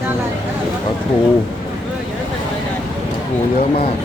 ปลาทูปลาทูเยอะมาก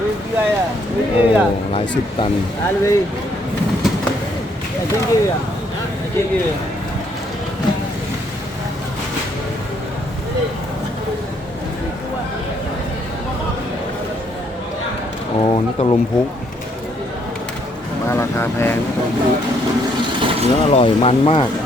Lui kia à, lui โอ้ kia à. หลายสิบตัน À lui. Ở trên kia à. Ở trên kia. โอ้นี่ตะลุมพุก มาราคาแพงตะลุมพุก เนื้ออร่อยมันมากโ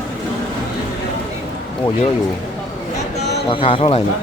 อ้เยอะอยู่ ราคาเท่าไหร่เนี่ย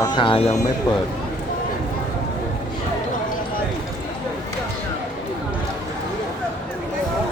ราคายังไม่เปิด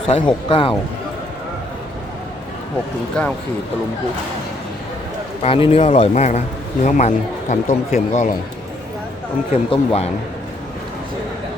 ไซส์หกเก้าหกถึงเก้าขีดตะลุมพุกปลานี่เนื้ออร่อยมากนะ เนื้อมันทำต้มเค็มก็อร่อย ต้มเค็มต้มหวาน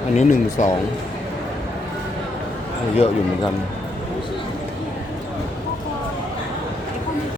อันนี้หนึ่งสอง เยอะอยู่เหมือนกัน